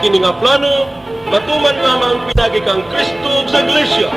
kini nga plano, matuman lamang pinagi kang Kristo sa Iglesia.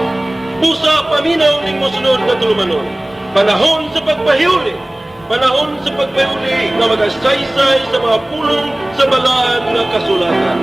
Pusa paminaw ning mosunod nga tulumanon. Panahon sa pagpahiuli. Panahon sa pagpahiuli nga magasaysay sa mga pulong sa balaan nga kasulatan.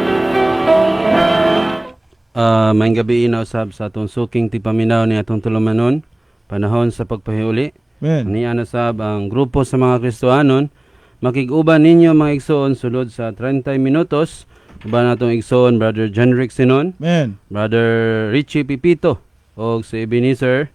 Ah, maayong gabi inausab sa atong suking tipaminaw ni atong tulumanon. Panahon sa pagpahiuli. Amen. Ni anasab ang grupo sa mga Kristohanon makig-uban ninyo mga igsoon sulod sa 30 minutos. Uban natong igsoon Brother Jenrick Sinon, Amen. Brother Richie Pipito o si Ebenezer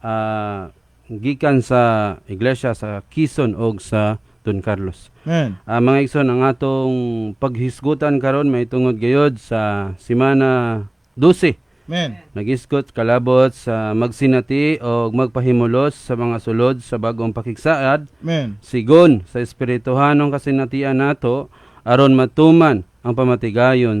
ah, gikan sa iglesia sa Quezon o sa Don Carlos. Amen. Ah, mga igsoon, ang atong paghisgutan karon may tungod gayod sa simana 12. Amen. Nagisgot kalabot sa magsinati o magpahimulos sa mga sulod sa bagong pakigsaad Amen. sigon sa espirituhanong kasinatian nato aron matuman ang pamatigayon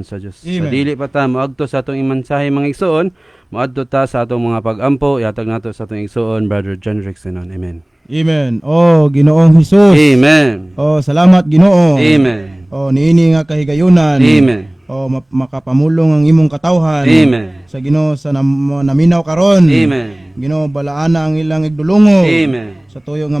sa Dios. Sa dili pa ta moadto sa atong imensahe mga igsoon, moadto ta sa atong mga pag-ampo, ihatag nato sa atong igsoon Brother John Rickson. Amen. Amen. Oh, Ginoong Hesus. Amen. Oh, salamat Ginoo. Amen. Oh, niini nga kahigayunan. Amen. Oh, ma- makapamulong ang imong katawhan. Amen. Sa Ginoo sa nam- naminaw karon. Amen. Ginoo balaana ang ilang igdulungo. Amen. Sa tuyo nga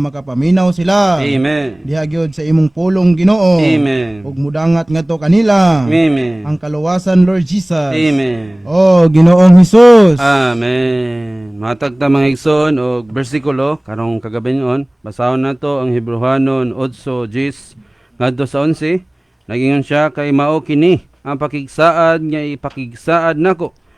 makapaminaw sila. Amen. Diha gyud sa imong pulong Ginoo. Amen. Ug mudangat ngadto kanila. Amen. Ang kaluwasan Lord Jesus. Amen. Oh, Ginoong Hesus. Amen. Matag ta mga igsoon og bersikulo karong kagabi noon. Basahon nato ang Hebrewanon 8:10 ngadto sa 11. Nagingon siya kay mao kini ang pakigsaad nga ipakigsaad nako.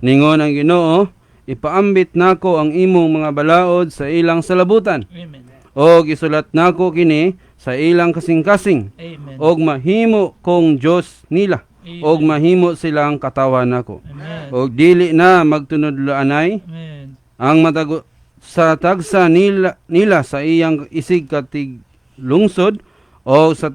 Ningon ang Ginoo, ipaambit nako ang imong mga balaod sa ilang salabutan. Amen. Og isulat nako kini sa ilang kasing-kasing. Amen. Og mahimo kong Dios nila. Og mahimo silang katawan nako. Amen. Og dili na magtunod-anay Amen. ang matago sa tagsa nila, nila sa iyang isig katig lungsod o sa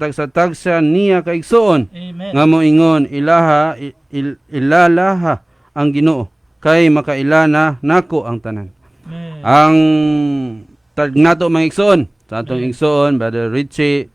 tagsa-tagsa niya kaigsoon Amen. nga moingon ilaha il, il- ilalaha ang Ginoo kay makailana nako ang tanan Amen. ang tag nato mga igsoon sa atong igsoon brother Richie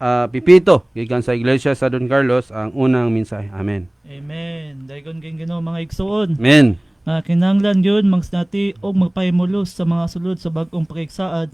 ah, Pipito gikan sa iglesia sa Don Carlos ang unang mensahe amen Amen. Dayon kay Ginoo mga igsoon. amen Nga kinahanglan yun magsnati og magpahimulos sa mga sulod sa bagong pakigsaad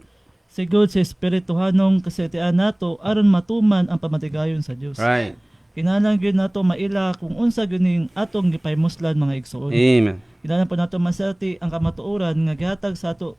sigod sa espirituhanong kasetian nato aron matuman ang pamatigayon sa Dios. right Kinahanglan gyud nato maila kung unsa gyud ning atong gipahimuslan mga igsoon. amen Kinahanglan po nato masati ang kamatuoran nga gihatag sa ato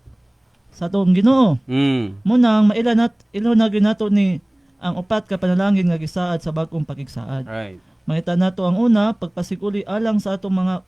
sa atong Ginoo. mm. Munang maila nat ilo na gyud nato ni ang upat ka panalangin nga gisaad sa bagong pakigsaad. right Mangita nato ang una, pagpasiguli alang sa atong mga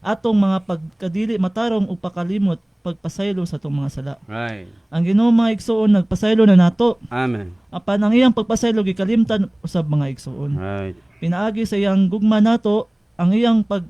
atong mga pagkadili matarong ug pakalimot pagpasaylo sa atong mga sala. right Ang Ginoo mga igsoon nagpasaylo na nato. amen Apan ang iyang pagpasaylo gikalimtan usab mga igsoon. right Pinaagi sa iyang gugma nato ang iyang pag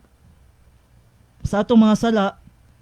sa atong mga sala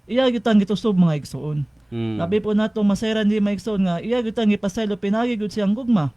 iya gitang gitusob mga igsoon. mm. Labi po nato masayran di maigsoon nga iya gitang gipasaylo pinagi gud siyang gugma.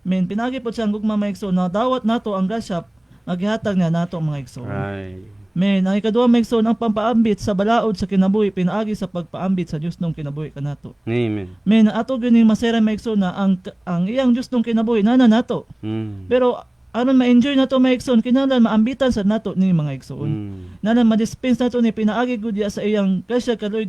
Men pinagi po siyang gugma maigsoon na dawat nato ang grasya nga gihatag na nato ang mga igsoon. right Men ang ikaduha maigsoon ang pampaambit sa balaod sa kinabuhi pinaagi sa pagpaambit sa Dios nung kinabuhi kanato. amen Men ato gyud ning masayran maigsoon na ang ang iyang Dios nung kinabuhi nana nato. mm. Pero aron ma-enjoy nato maigsoon kinahanglan maambitan sa nato ni mga igsoon. mm. Nana ma-dispense nato ni pinaagi gud sa iyang kasya kaloy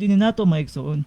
din nato maigsoon.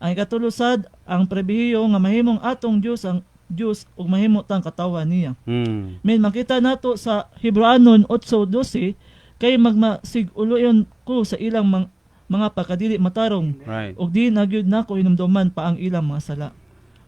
Ang ikatulusad ang prebihiyo nga mahimong atong Dios ang Dios ug mahimo tang katawan niya. mm. Men makita nato sa Hebrewanon 8:12 kay magmasig uloyon ko sa ilang mang- mga pagkadili matarong right ug di na gyud nako hinumduman pa ang ilang mga sala.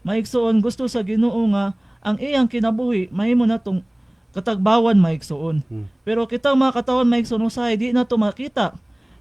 Maigsoon gusto sa Ginoo nga ang iyang kinabuhi mahimo natong katagbawan maigsoon. Hmm. Pero kitang mga katawan maigsoon usahay di nato makita.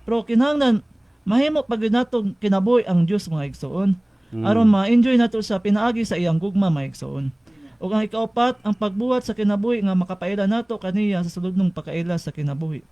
Pero kinahanglan mahimo pag natong kinabuhi ang Dios mga igsoon. Mm. aron ma-enjoy nato sa pinaagi sa iyang gugma maigsoon. Ug ang ikaupat ang pagbuhat sa kinabuhi nga makapaila nato kaniya sa sulod ng pakaila sa kinabuhi.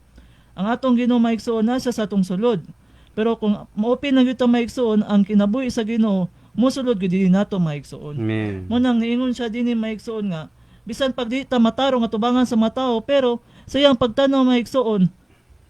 Ang atong Ginoo maigsoon nasa sa atong sulod. Pero kung maupin na gyud ta maigsoon ang kinabuhi sa Ginoo, mosulod gyud din nato maigsoon. amen Mo nang niingon siya dinhi maigsoon nga bisan pag di ta matarong at tubangan sa mga tao pero sa iyang pagtanaw maigsoon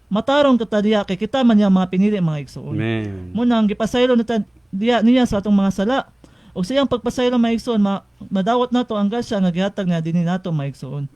matarong kita diya kay kita man niya mga pinili mga igsoon. amen Mo nang gipasaylo na diya niya sa atong mga sala O siyang pagpasaylo maigsoon, ma, madawat nato ang gasya nga gihatag nga dinhi nato maigsoon.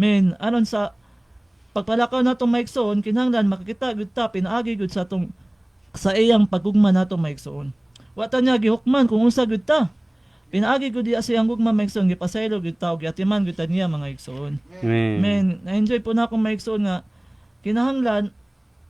Men aron sa pagpalakaw nato maigsoon, kinahanglan makakita gud ta pinaagi gud sa atong sa iyang pagugma nato maigsoon. Wa ta niya gihukman kung unsa gud ta. Pinaagi gud diya sa iyang gugma maigsoon gipasaylo gud ta og giatiman gud ta niya mga igsoon. Amen. Men, na-enjoy po na akong maigsoon nga kinahanglan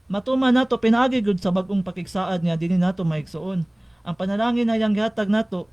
matuman nato pinaagi gud sa bagong pakigsaad niya dinhi nato maigsoon. Ang panalangin na yang gihatag nato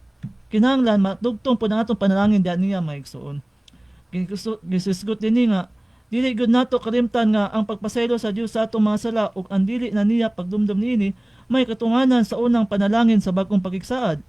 kinahanglan matugtong po na atong panalangin diha niya maigsoon. Gisusgot dinhi nga dili gud nato kalimtan nga ang pagpasaylo sa Dios sa atong mga sala ug ang dili na niya pagdumdum niini may katunganan sa unang panalangin sa bagong pakigsaad.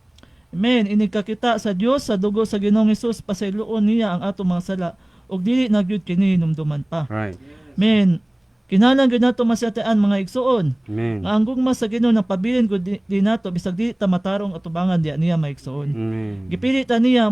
Amen. Inikakita sa Dios sa dugo sa Ginoong Hesus pasayloon niya ang atong mga sala ug dili na gyud kini numduman pa. Right. Men, kinahanglan gyud nato masyataan mga igsuon. Amen. Nga ang gugma sa Ginoo nang pabilin gud di, di nato bisag di ta matarong atubangan diya niya mga igsuon. Amen. Gipili ta niya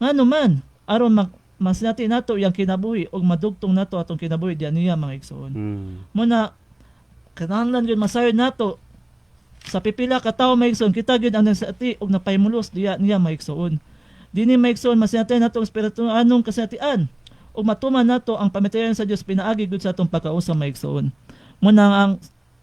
ngano man aron mag masyati nato yang kinabuhi ug madugtong nato atong kinabuhi diya niya mga igsuon. Mm. Muna kinahanglan gyud masayod nato sa pipila ka tawo maigsoon kita gyud ang nagsati ug napaymulos diya niya maigsoon. Dini maigsoon masinatay nato ang espiritu anong kasatian ug matuman nato ang pamitayon sa Dios pinaagi gud sa atong pagkausa maigsoon. Muna ang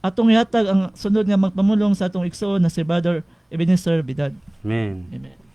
atong ihatag ang sunod nga magpamulong sa atong igsoon na si Brother Ebenezer Bidad. Amen. Amen.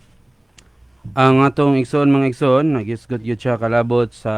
Ang atong igsoon mga igsoon, nagisgot yun siya kalabot sa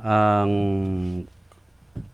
ang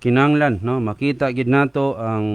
kinanglan, no? Makita gid nato ang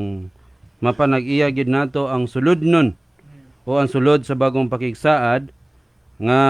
mapanag-iya gid nato ang sulod nun o ang sulod sa bagong pakigsaad nga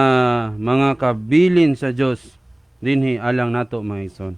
mga kabilin sa Dios dinhi alang nato mga igsoon.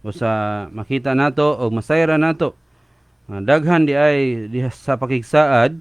O sa makita nato o masayra nato nga daghan di ay di sa pakigsaad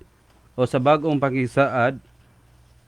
o sa bagong pakigsaad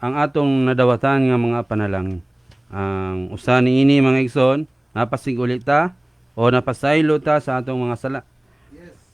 ang atong nadawatan nga mga panalangin. Ang usa niini mga igsoon, napasigulit ta o napasaylo ta sa atong mga sala.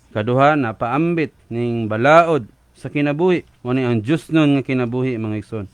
Kaduha napaambit ning balaod sa kinabuhi. Mo ni ang Dios nun nga kinabuhi mga igsoon.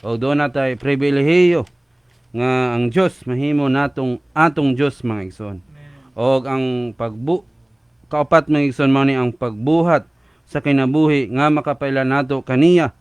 O doon natay pribilehiyo nga ang Dios mahimo natong atong Dios mga igsoon. O ang pagbu kaupat mga igsoon mo ni ang pagbuhat sa kinabuhi nga makapaila nato kaniya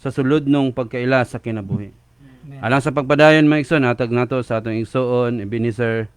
sa sulod nung pagkaila sa kinabuhi. Alang sa pagpadayon mga igsoon, hatag nato sa atong igsoon, Ebenezer,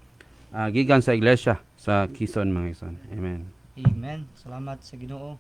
ah, gikan sa iglesia sa Quezon mga igsoon. Amen. Amen. Salamat sa Ginoo.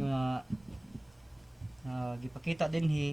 Nga uh, gipakita din hi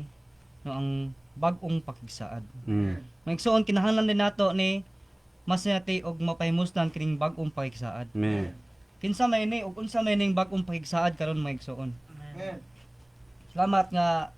no ang bag-ong pakigsaad. Mm. Maigsoon kinahanglan din nato ni mas nati og mapahimusdan kining bag-ong pakigsaad. Amen. Kinsa may ni ug unsa may ning bag-ong pakigsaad karon maigsoon. Salamat nga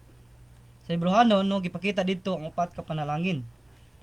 sa Ibrohano no gipakita didto ang upat ka panalangin.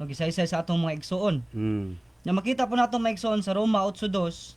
No gisaysay sa atong mga igsoon. Mm. Nga makita po nato maigsoon sa Roma 8:2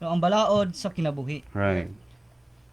no ang balaod sa kinabuhi. Right.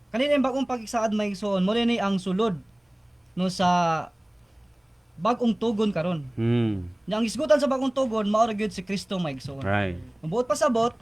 Kanina yung bagong pagigsaad may igsoon, mo ni ang sulod no sa bagong tugon karon. Mm. Nya ang isgutan sa bagong tugon mao ra gyud si Kristo may igsoon. Right. Buot pasabot,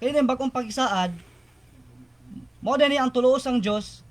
kanina yung bagong pagigsaad mo ni ang tuloos ang Dios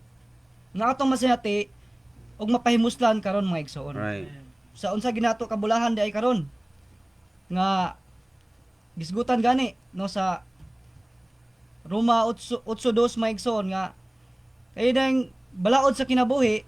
nga atong masinati og mapahimuslan karon mga igsoon. Right. Sa unsa ginato kabulahan di ay karon nga gisgutan gani no sa Roma 8:2 mga igsoon nga kay dang balaod sa kinabuhi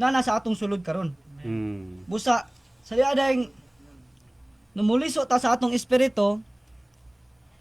na nasa atong sulod karon. Mm. Busa sa diya dahil numuliso ta sa atong espiritu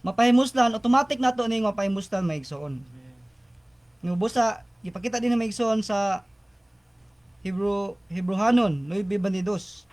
mapahimuslan automatic nato ning mapahimuslan may igsoon. No busa gipakita din na may igsoon sa Hebrew Hebrehanon 9:22.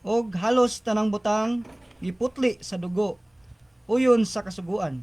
Og halos tanang butang giputli sa dugo uyon sa kasuguan.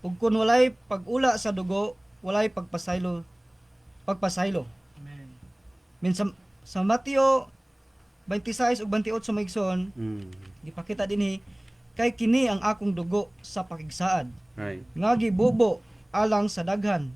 Ug kun walay pag-ula sa dugo, walay pagpasaylo pagpasaylo. Min sa, sa Mateo 26 ug 28 maigsoon, Mm. gipakita dinhi kay kini ang akong dugo sa pakigsaad Right. nga gibubo alang sa daghan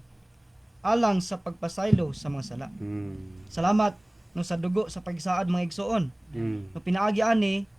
alang sa pagpasaylo sa mga sala. Mm. Salamat no sa dugo sa pagsaad mga igsoon. Mm. No pinaagi ani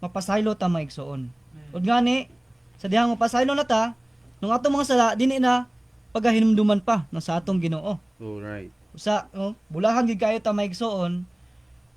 mapasaylo ta mga igsoon. Ug gani sa dihang mapasaylo na ta, nung atong mga sala dinhi na pagahinumduman pa no sa atong Ginoo. Oh, right. Sa no, bulahan gid kayo ta mga igsoon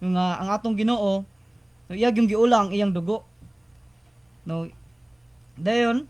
nga ang atong Ginoo no iyag yung giula ang iyang dugo. No dayon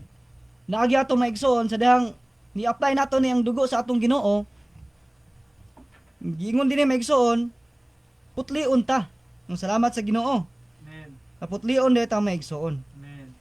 naagi atong mga igsoon sa dihang ni-apply nato ni ang dugo sa atong Ginoo giingon din may igsoon, putlion ta. Ang salamat sa Ginoo. Amen. Kaputlion dito ang may igsoon. Amen.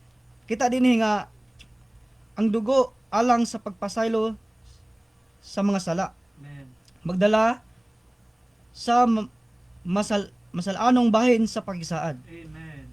Kita din nga ang dugo alang sa pagpasaylo sa mga sala. Amen. Magdala sa ma- masal masalanong bahin sa pagisaad. Amen.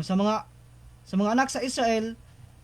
Sa mga sa mga anak sa Israel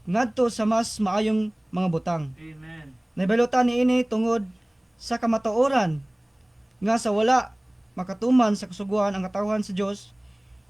ngadto sa mas maayong mga butang. Amen. Nabalutan ni ini tungod sa kamatuoran nga sa wala makatuman sa kasuguan ang katawhan sa Dios.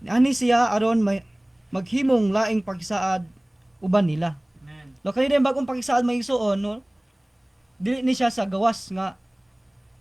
Ani siya aron may maghimong laing pagisaad uban nila. Amen. Lo kani din bagong pagisaad may isuon no. Dili ni siya sa gawas nga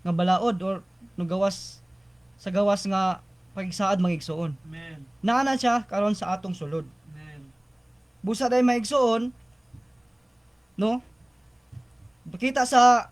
nga balaod or no gawas sa gawas nga pagisaad magigsuon. Amen. Naana siya karon sa atong sulod. Amen. Busa day maigsuon no. Pakita sa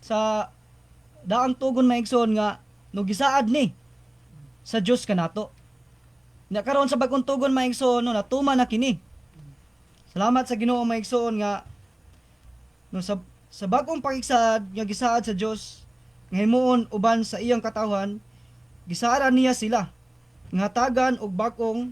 sa daang tugon maigsuon nga no gisaad ni sa Dios kanato. Nya karon sa bagong tugon maigsuon no natuma na kini. Salamat sa Ginoo maigsuon nga no sa sa bagong pakigsad nga gisaad sa Dios nga himuon uban sa iyang katawhan gisaaran niya sila nga tagan og bagong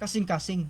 kasing-kasing.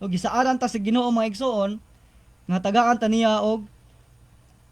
O gisaaran ta sa Ginoo mga nga tagaan ta niya og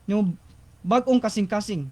yung bagong kasing-kasing.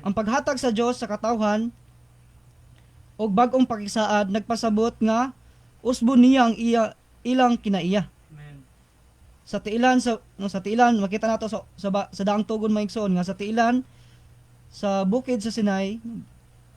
Ang paghatag sa Dios sa katawhan og bagong pakisaad nagpasabot nga usbon niya ang iya ilang kinaiya. Amen. Sa tiilan sa no, sa tiilan makita nato sa sa, ba- sa daang tugon mga igsoon nga sa tiilan sa bukid sa Sinai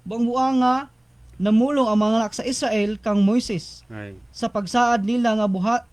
buang buang nga namulong ang mga anak sa Israel kang Moises Right. sa pagsaad nila nga buhat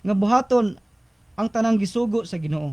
nga buhaton ang tanang gisugo sa Ginoo.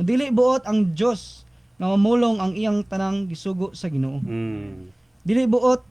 Kung dili buot ang Dios nga mamulong ang iyang tanang gisugo sa Ginoo. Mm. Dili buot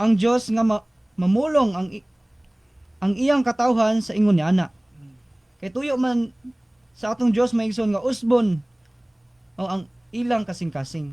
ang Dios nga ma- mamulong ang i- ang iyang katawhan sa ingon ni ana. Kay tuyo man sa atong Dios maigsoon nga usbon o ang ilang kasing-kasing.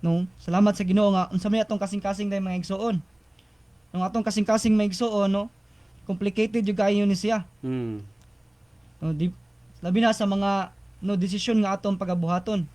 No, salamat sa Ginoo nga unsa may atong kasing-kasing dai mga igsoon. Nung atong kasing-kasing igsoon no, complicated jud kayo ni siya. Mm. No, di, labi na sa mga no desisyon nga atong pagabuhaton.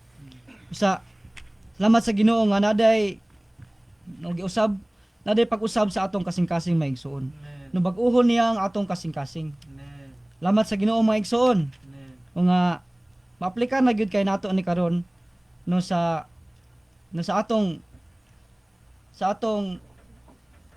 Sa salamat sa Ginoo nga naday no giusab naday pag-usab sa atong kasing-kasing maigsoon. Amen. No bag-uhon niya ang atong kasing-kasing. Amen. Salamat sa Ginoo. O nga maaplikan na gyud kay nato ni karon no sa no sa atong sa atong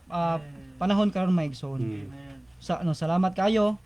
ah, panahon karon maigsoon. Mm. Amen. Sa ano salamat kayo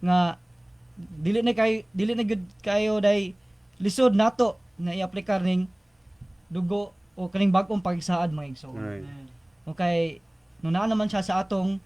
nga dili na kay dili na gyud kayo day lisod nato na i-aplikar ning dugo o kaning bag-ong pagsaad mga igsoon. Right. Okay, no naa naman siya sa atong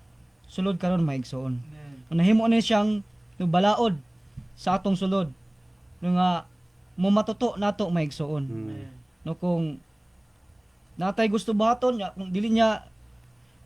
sulod karon mga igsoon. Amen. No nahimo ni siyang no balaod sa atong sulod. No nga mo matuto nato mga igsoon. Mm. Amen. No kung natay gusto buhaton ya kung dili niya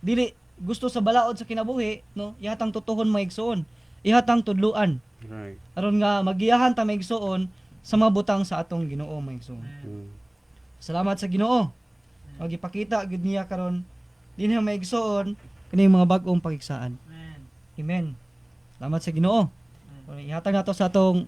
dili gusto sa balaod sa kinabuhi no ihatang tutuhon mga igsoon ihatang tudluan Right. aron nga magiyahan ta mga igsoon sa mga butang sa atong Ginoo mga igsoon Mm. salamat sa Ginoo og ipakita gid niya karon dinhi mga igsoon kini mga bag-ong pagiksaan Amen. amen salamat sa Ginoo ihatag nato sa atong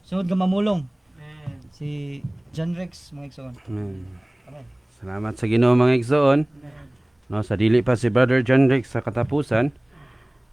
sunod nga mamulong Amen. si John Rex mga igsoon Amen. amen Salamat sa Ginoo mga igsoon. Amen. No, sa dili pa si Brother John Rick sa katapusan.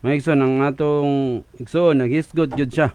Mga igsoon ang atong igsoon naghisgot gyud siya.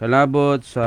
Kalabot sa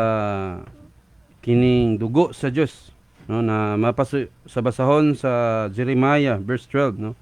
kining dugo sa Dios no na mapasu sa basahon sa Jeremiah verse 12 no.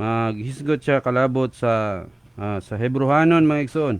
Maghisgot siya kalabot sa ah, sa Hebrehanon mga igsoon.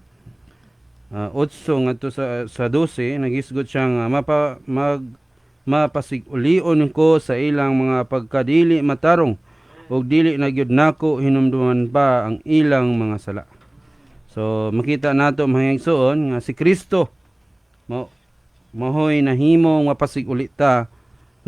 Uh, 8 ngadto sa sa 12 naghisgot siya nga mapa mag mapasigulion ko sa ilang mga pagkadili matarong ug dili na gyud nako hinumduman pa ang ilang mga sala. So makita nato mga igsoon nga si Kristo mo mahoy nahimong mapasigulita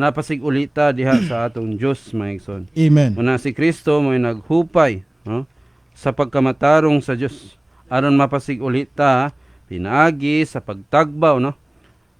napasigulita diha sa atong Dios mga igsoon. Amen. Una si Kristo mo'y naghupay no, sa pagkamatarong sa Dios aron mapasigulita pinaagi sa pagtagbaw no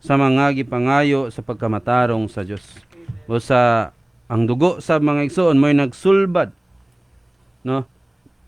sa mga gipangayo sa pagkamatarong sa Dios. O sa ang dugo sa mga igsoon mo'y nagsulbad no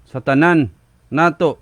sa tanan nato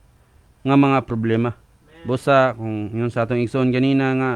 nga mga problema. Busa kung yun sa atong igsoon ganina nga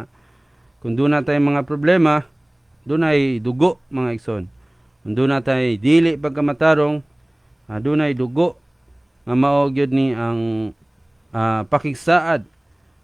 kung doon na tayong mga problema dunay dugo mga igsoon. Doon natay dili pagkamatarong, ah, dunay dugo nga mao gyud ni ang ah, pakigsaad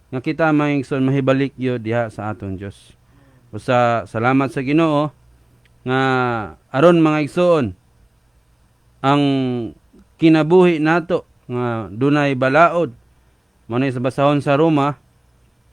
nga kita mga igsoon mahibalik gyud diha sa aton Dios. Usa salamat sa Ginoo nga aron mga igsoon ang kinabuhi nato nga dunay balaod. Mo sa basahon sa Roma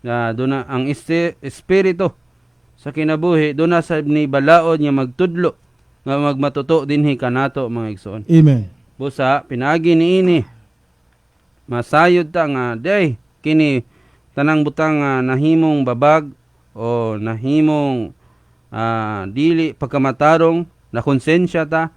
na duna ang espiritu sa kinabuhi duna sa ni balaod nga magtudlo nga magmatuto dinhi kanato mga igsoon. Amen. busa pinagi niini masayod ta nga day kini tanang butang nga nahimong babag o nahimong ah, dili pagkamatarong na konsensya ta.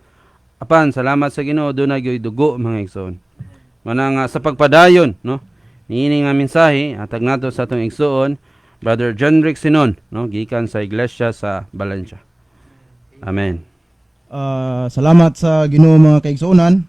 Apan salamat sa Ginoo do na gyoy dugo mga igsoon. Mana nga sa pagpadayon no? Niini nga mensahe atag nato sa atong igsoon brother John Rick Sinon no? Gikan sa iglesia sa Valencia. Amen. Ah, salamat sa Ginoo mga kaigsuonan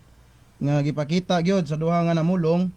nga gipakita gyud sa duha nga namulong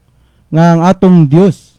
nga ang atong Dios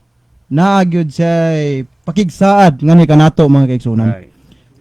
naa gyud siya pakigsaad nga ni kanato mga kaigsuonan. Right.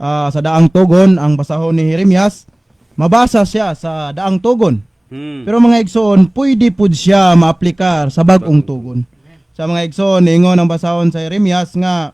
Ah, sa daang tugon ang basahon ni Jeremias mabasa siya sa daang tugon. Hmm. Pero mga igsoon, pwede pud siya maaplikar sa bagong tugon. Sa mga igsoon, ingon ang basahon sa Jeremias nga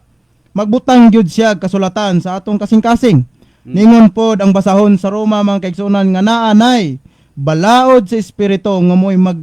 magbutang gyud siya kasulatan sa atong kasing-kasing. Ningon pod ang basahon sa Roma mga kaigsuonan nga naanay balaod sa espiritu nga mo'y mag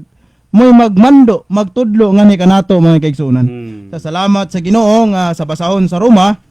mo'y magmando, magtudlo nga ni kanato mga kaigsuonan. Hmm. Sa salamat sa Ginoo nga sa basahon sa Roma,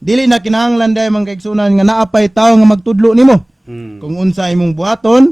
dili na kinahanglan day mga kaigsuonan nga naapay tawo nga magtudlo nimo Hmm. kung unsa imong buhaton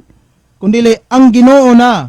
kundili ang Ginoo na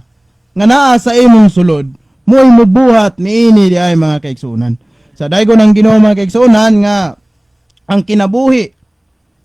nga naa sa imong sulod mo'y mubuhat niini di ay mga kaigsunan sa daygon ng Ginoo mga kaigsunan nga ang kinabuhi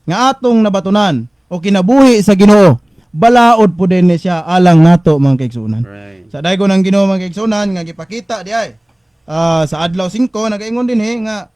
nga atong nabatunan o kinabuhi sa Ginoo balaod po din ni siya alang nato mga kaigsunan Right. sa daygon ng Ginoo mga kaigsunan nga gipakita di ay ah, sa adlaw 5 nagaingon din eh nga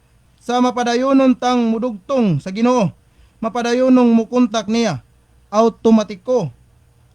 sa mapadayonon tang mudugtong sa Ginoo mapadayonong mukontak niya automatiko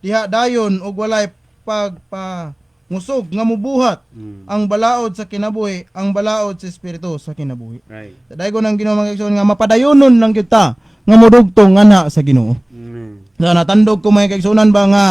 diha dayon og walay pagpa musog nga mubuhat Hmm. ang balaod sa kinabuhi ang balaod sa espiritu sa kinabuhi Right. sa daygon ng Ginoo mga nga mapadayonon lang gyud ta nga mudugtong ana sa Ginoo Amen. sa natandog ko mga kaigsunan ba nga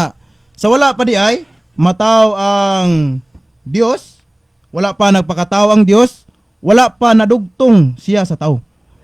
sa wala pa di ay mataw ang Dios wala pa nagpakatao ang Dios wala pa nadugtong siya sa tao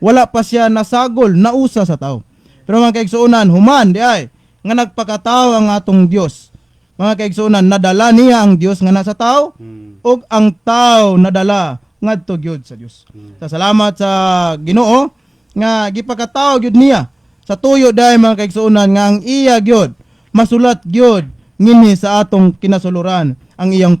wala pa siya nasagol nausa sa tao pero mga kaigsunan human di ay nga nagpakatao ang atong Dios mga kaigsunan nadala niya ang Dios nga nasa tao Hmm. ug ang tao nadala ngadto gyud sa Dios. Sa salamat sa Ginoo nga gipakatao gyud niya sa tuyo dai mga kaigsuonan nga ang iya gyud masulat gyud nginhi sa atong kinasuluran ang iyang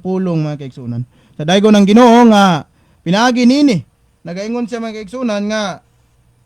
pulong mga kaigsuonan. Sa daygon ng Ginoo nga pinaagi nini. Nagaingon siya mga kaigsuonan nga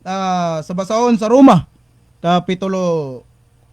ah, sa basahon sa Roma. Kapitulo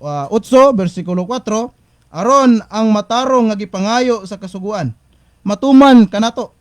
ah, 8 bersikulo 4 aron ang matarong nga gipangayo sa kasuguan. Matuman kanato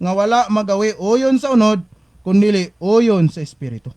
nga wala magawi uyon sa unod kundi uyon sa espiritu.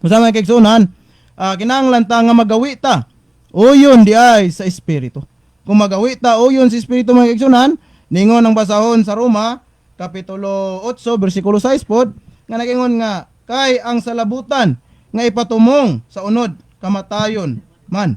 Kasama kay sunan uh, kinahanglan ta nga magawi ta uyon di ay sa espiritu. Kung magawi ta uyon sa espiritu mga kaigsunan ningon ang basahon sa Roma kapitulo 8 bersikulo 6 pod nga nagingon nga kay ang salabutan nga ipatumong sa unod kamatayon man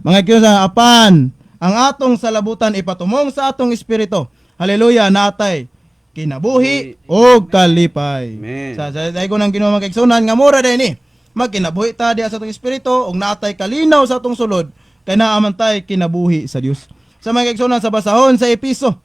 mga kiyusa, apan, ang atong salabutan ipatumong sa atong espiritu. Haleluya, natay kinabuhi o kalipay. Amen. Sa sa dahil ko nang ginawa magkaigsunan nga mura din ni. Magkinabuhi ta diha sa atong espiritu ug natay kalinaw sa atong sulod kay naaman tay kinabuhi sa Dios. Sa mga sa basahon sa Episo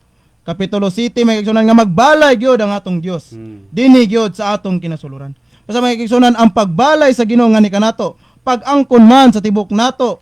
kapitulo 7 mga kaigsunan nga magbalay gyud ang atong Dios. Hmm. Dini gyud sa atong kinasuluran. Sa mga kaigsunan ang pagbalay sa Ginoo nga ni kanato pag-angkon man sa tibok nato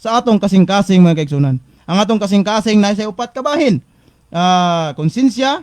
sa atong kasing-kasing mga kaigsunan. Ang atong kasing-kasing na sa upat kabahin. Ah, konsensya,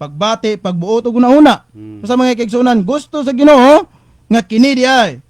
pagbati, pagbuot ug una-una. Hmm. Sa mga kaigsunan, gusto sa Ginoo nga kini di ay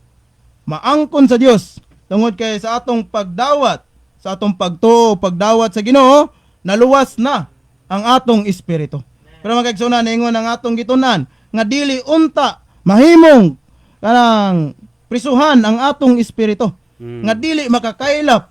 maangkon sa Dios tungod kay sa atong pagdawat, sa atong pagtuo, pagdawat sa Ginoo, naluwas na ang atong espiritu. Pero mga kaigsunan, ingon ang atong gitunan nga dili unta mahimong kanang prisuhan ang atong espiritu Hmm. nga dili makakailap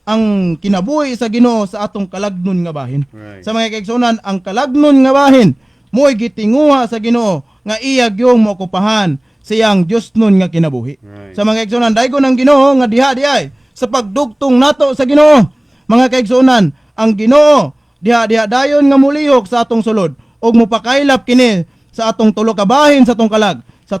ang kinabuhi sa Ginoo sa atong kalagnon nga bahin. Right. Sa mga kaigsunan, ang kalagnon nga bahin mo'y gitinguha sa Ginoo nga iya gyung mokupahan siyang Dios nun nga kinabuhi. Right. Sa mga kaigsunan, daygo ng Ginoo nga diha diay sa pagdugtong nato sa Ginoo. Mga kaigsunan, ang Ginoo diha diha dayon nga mulihok sa atong sulod ug mupakaylap kini sa atong tulo ka bahin sa atong kalag. Sa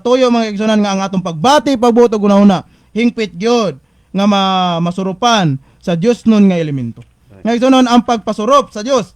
tuyo mga kaigsunan nga ang atong pagbati pagbuto una hingpit gyud nga ma masurupan sa Dios nun nga elemento. Nga kaigsunan ang pagpasurup sa Dios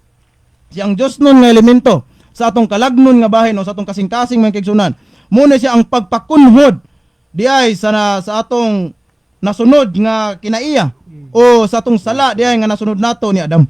siyang Diyos nun nga elemento sa atong kalagnon nga bahin o sa atong kasing-kasing mga kaigsunan. Muna siya ang pagpakunhod diay sa na, sa atong nasunod nga kinaiya o sa atong sala diay nga nasunod nato ni Adam.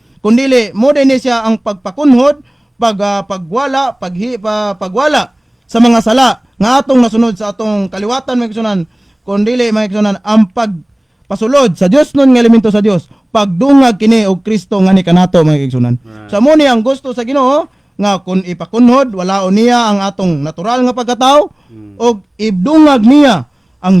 Kundili mo din siya ang pagpakunhod, pag ah, pagwala, paghi, pa, pagwala sa mga sala nga atong nasunod sa atong kaliwatan mga kaigsunan. Kundili mga kaigsunan ang pagpasulod sa Dios nun nga elemento sa Dios pagdungag kini og Kristo nga ni kanato mga kaigsunan. Sa mo ni ang gusto sa Ginoo nga kun ipakunhod wala niya ang atong natural nga pagkatao og ibdungag niya ang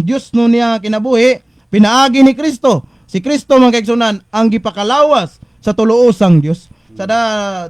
Dios nun niya kinabuhi pinaagi ni Kristo. Si Kristo mga kaigsunan ang gipakalawas sa tuloosang Dios. Sa da,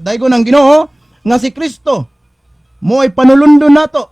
daygo ng Ginoo nga si Kristo mo ay panulundon nato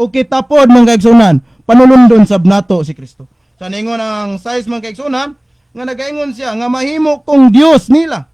o kitapod mga kaigsunan panulundon sab nato si Kristo. Sa ningon ang size mga kaigsunan nga nagaingon siya nga mahimo kong Dios nila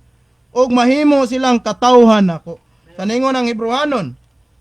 og mahimo silang katawhan nako. Sa ningon ang Hebrewanon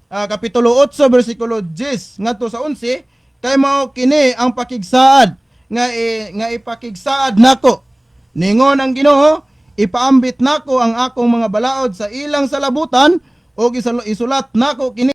ah, kapitulo 8 bersikulo 10 ngadto sa 11 kay mao kini ang pakigsaad nga i, nga ipakigsaad nako. Ningon ang Ginoo ipaambit nako ang akong mga balaod sa ilang salabutan o isulat nako kini